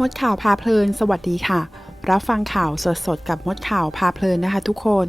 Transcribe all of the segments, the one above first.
มดข่าวพาเพลิน สวัสดีค่ะ รับฟังข่าวสดๆ กับมดข่าวพาเพลินนะคะทุกคน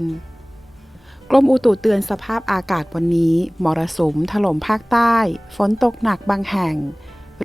กรมอุตุเตือนสภาพอากาศวันนี้ มรสุมถล่มภาคใต้ ฝนตกหนักบางแห่ง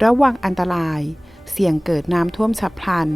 ระวังอันตราย เสี่ยงเกิดน้ำท่วมฉับพลัน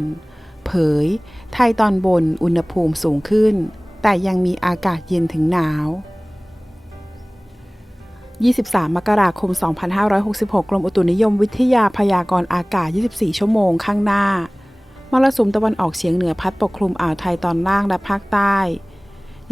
เผย ไทยตอนบนอุณหภูมิสูงขึ้น แต่ยังมีอากาศเย็นถึงหนาว 23 มกราคม 2566 กรมอุตุนิยมวิทยาพยากรณ์อากาศ 24 ชั่วโมงข้างหน้ามรสุมตะวันออกเฉียงเหนือพัดปกคลุมอ่าวไทยตอนล่างและภาคใต้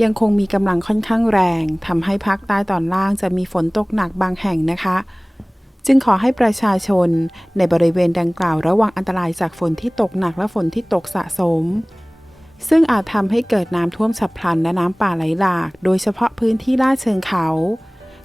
ยังคงมีกำลังค่อนข้างแรง ทำให้ภาคใต้ตอนล่างจะมีฝนตกหนักบางแห่งนะคะ จึงขอให้ประชาชนในบริเวณดังกล่าวระวังอันตรายจากฝนที่ตกหนักและฝนที่ตกสะสม ซึ่งอาจทำให้เกิดน้ำท่วมฉับพลันและน้ำป่าไหลหลาก โดยเฉพาะพื้นที่ลาดเชิงเขา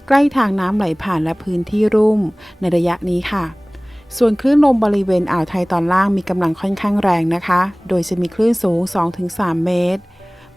ใกล้ทางน้ำไหลผ่านและพื้นที่รุ่มในระยะนี้ค่ะ ส่วนคลื่นลมบริเวณอ่าวไทยตอนล่างมีกำลังค่อนข้างแรงนะคะ โดยจะมีคลื่นสูง 2-3 เมตร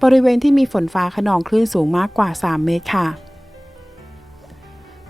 บริเวณที่มีฝนฟ้าขนองคลื่นสูงมากกว่า 3 เมตรค่ะ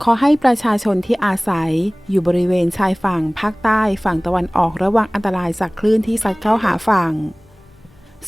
ขอให้ประชาชนที่อาศัยอยู่บริเวณชายฝั่งภาคใต้ฝั่งตะวันออกระวังอันตรายจากคลื่นที่ซัดเข้าหาฝั่ง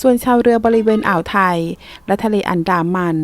ส่วนชาวเรือบริเวณอ่าวไทย และทะเลอันดามัน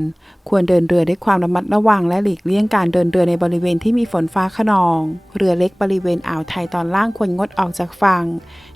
ควรเดินเรือด้วยความระมัดระวังและหลีกเลี่ยงการเดินเรือในบริเวณที่มีฝนฟ้าขนอง เรือเล็กบริเวณอ่าวไทยตอนล่างควรงดออกจากฝั่ง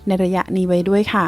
ในระยะนี้ไว้ด้วยค่ะ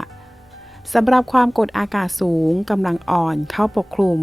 สำหรับความกดอากาศสูงกำลังอ่อนเข้าปกคลุม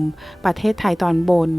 ประเทศไทยตอนบน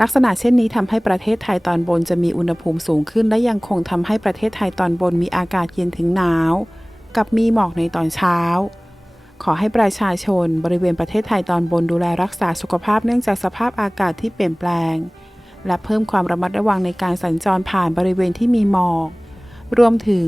ลักษณะเช่นนี้ทำให้ประเทศไทยตอนบนจะมีอุณหภูมิสูงขึ้น และยังคงทำให้ประเทศไทยตอนบนมีอากาศเย็นถึงหนาว กับมีหมอกในตอนเช้า ขอให้ประชาชนบริเวณประเทศไทยตอนบนดูแลรักษาสุขภาพเนื่องจากสภาพอากาศที่เปลี่ยนแปลง และเพิ่มความระมัดระวังในการสัญจรผ่านบริเวณที่มีหมอก รวมถึง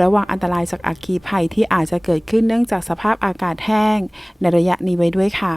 ระวังอันตรายจากอัคคีภัยที่อาจจะเกิดขึ้นเนื่องจากสภาพอากาศแห้ง ในระยะนี้ไว้ด้วยค่ะ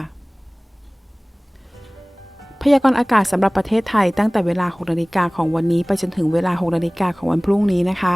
พยากรณ์อากาศสำหรับประเทศไทยตั้งแต่เวลา 6 นาฬิกาของวันนี้ไปจนถึงเวลา 6 นาฬิกาของวันพรุ่งนี้นะคะ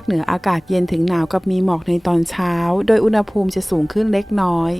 คเหนืออากาศเย็นถึงหนาวกับมีหมอกในตอนเช้า โดยอุณหภูมิจะสูงขึ้นเล็กน้อย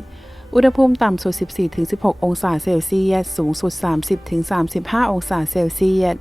อุณหภูมิต่ำสุด 14-16 องศาเซลเซียส สูงสุด 30-35 องศาเซลเซียส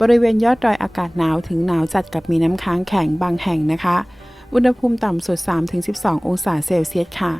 บริเวณยอดดอยอากาศหนาวถึงหนาวจัดกับมีน้ำค้างแข็งบางแห่งนะคะ อุณหภูมิต่ำสุด 3-12 องศาเซลเซียสค่ะ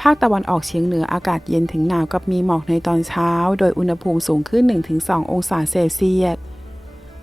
ภาคตะวันออกเฉียงเหนืออากาศเย็นถึงหนาวกับมีหมอกในตอนเช้า โดยอุณหภูมิสูงขึ้น 1-2 องศาเซลเซียส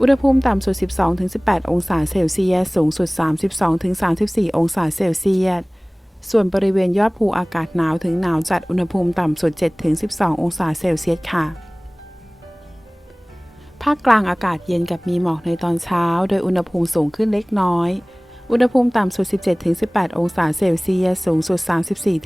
อุณหภูมิต่ำสุด 12-18 องศาเซลเซียส สูงสุด 32-34 องศาเซลเซียส ส่วนบริเวณยอดภูอากาศหนาวถึงหนาวจัดอุณหภูมิต่ำสุด 7-12 องศาเซลเซียสค่ะ ภาคกลางอากาศเย็นกับมีหมอกในตอนเช้า โดยอุณหภูมิสูงขึ้นเล็กน้อย อุณหภูมิต่ำสุด 17-18 องศาเซลเซียส สูงสุด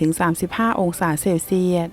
34-35 องศาเซลเซียส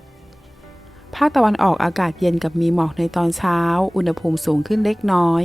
ภาคตะวันออกอากาศเย็นกับมีหมอกในตอนเช้า อุณหภูมิสูงขึ้นเล็กน้อย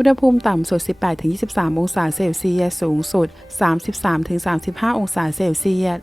อุณหภูมิต่ำสุด 18-23 องศาเซลเซียส สูงสุด 33-35 องศาเซลเซียส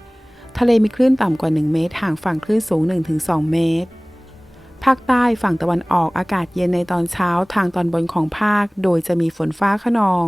ทะเลมีคลื่นต่ำกว่า 1 เมตร ห่างฝั่งคลื่นสูง 1-2 เมตร ภาคใต้ฝั่งตะวันออกอากาศเย็นในตอนเช้าทางตอนบนของภาค โดยจะมีฝนฟ้าขนอง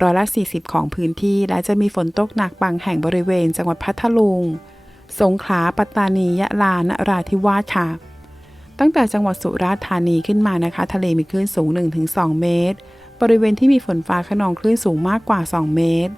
ร้อยละ 40 ของพื้นที่ และจะมีฝนตกหนักบางแห่งบริเวณ จังหวัดพัทลุง สงขลา ปัตตานี ยะลา นราธิวาสค่ะ ตั้งแต่จังหวัดสุราษฎร์ธานีขึ้นมานะคะ ทะเลมีคลื่นสูง 1-2 เมตร บริเวณที่มีฝนฟ้าขนองคลื่นสูงมากกว่า 2 เมตร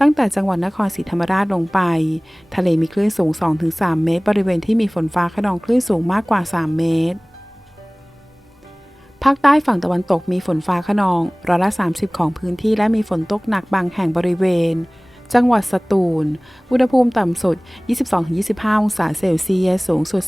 ตั้งแต่จังหวัดนครศรีธรรมราชลงไป ทะเลมีคลื่นสูง 2-3 เมตร บริเวณที่มีฝนฟ้าขนองคลื่นสูงมากกว่า 3 เมตรภาคใต้ฝั่งตะวันตกมีฝนฟ้าขนองร้อยละ 30 ของพื้นที่และมีฝนตกหนักบางแห่งบริเวณ จังหวัดสตูล อุณหภูมิต่ำสุด 22-25 องศาเซลเซียส สูงสุด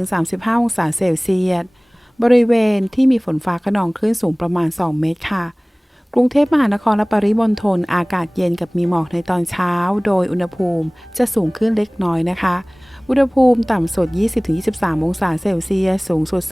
31-35 องศาเซลเซียส บริเวณที่มีฝนฟ้าขนองคลื่นสูงประมาณ 2 เมตรค่ะ กรุงเทพมหานครและปริมณฑลอากาศเย็นกับมีหมอกในตอนเช้า โดยอุณหภูมิจะสูงขึ้นเล็กน้อยนะคะ อุณหภูมิต่ำสุด 20-23 องศาเซลเซียส สูงสุด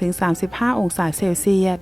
33-35 องศาเซลเซียส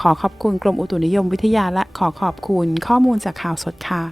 ขอขอบคุณกรมอุตุนิยมวิทยาและขอขอบคุณข้อมูลจากข่าวสดค่ะ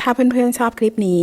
ถ้าเพื่อนๆชอบคลิปนี้